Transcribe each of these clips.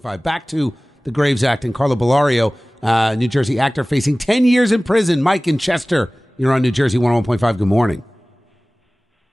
Five. Back to the Graves Act and Carlo Bellario, uh, New Jersey actor facing 10 years in prison. Mike in Chester, you're on New Jersey 101.5. Good morning.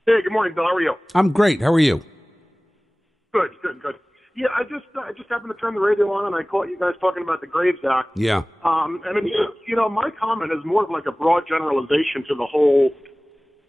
Hey, good morning, Bill. How are you? I'm great. How are you? Good, good, good. Yeah, I just I just happened to turn the radio on and I caught you guys talking about the Graves Act. Yeah. Um, and it's, you know, my comment is more of like a broad generalization to the whole,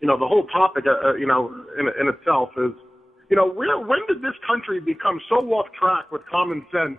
you know, the whole topic. Uh, you know, in in itself is, you know, where when did this country become so off track with common sense?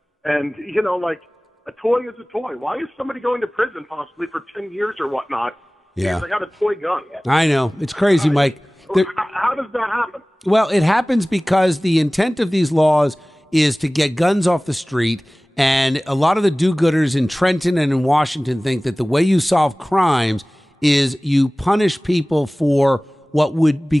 And you know, like a toy is a toy. Why is somebody going to prison possibly for ten years or whatnot? Yeah. Because they got a toy gun. I know. It's crazy, uh, Mike. There- How, how does that happen? Well, it happens because the intent of these laws is to get guns off the street. And a lot of the do gooders in Trenton and in Washington think that the way you solve crimes is you punish people for what would be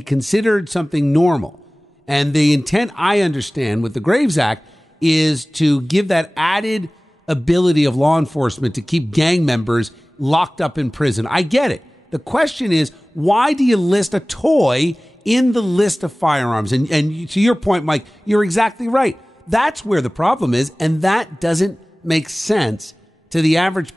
considered something normal. And the intent, I understand, with the Graves Act is to give that added ability of law enforcement to keep gang members locked up in prison. I get it. The question is, why do you list a toy in the list of firearms? And, and to your point, Mike, you're exactly right. That's where the problem is. And that doesn't make sense to the average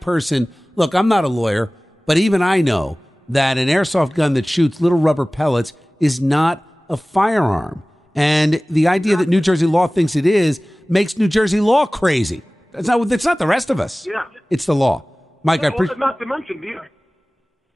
person. Look, I'm not a lawyer, but even I know that an airsoft gun that shoots little rubber pellets is not a firearm. And the idea that New Jersey law thinks it is makes New Jersey law crazy. That's not, that's not the rest of us. Yeah. It's the law. Mike, I appreciate. not to mention, do you,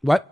What?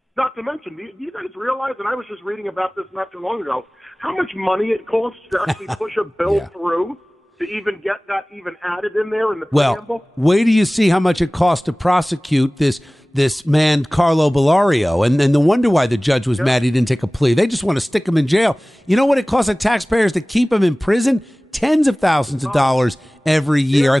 not to mention, do you, do you guys realize? And I was just reading about this not too long ago. How much money it costs to actually push a bill Yeah. through to even get that even added in there in the Well, preamble? wait till you see how much it costs to prosecute this this man Carlo Bellario, and and the wonder why the judge was mad he didn't take a plea. They just want to stick him in jail. You know what it costs the taxpayers to keep him in prison? Tens of thousands of oh. dollars every year. I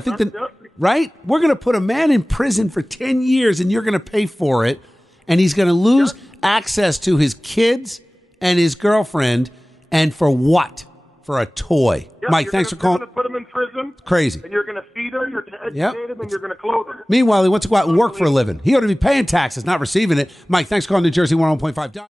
think that right. We're going to put a man in prison for ten years, and you're going to pay for it, and he's going to lose access to his kids and his girlfriend, and for what? For a toy. Yep, Mike, thanks gonna, for calling. You're going to put him in prison. Crazy. And you're going to feed her, you're going to educate Yep. him, and you're going to clothe him. Meanwhile, he wants to go out and work for a living. He ought to be paying taxes, not receiving it. Mike, thanks for calling New Jersey 101.5.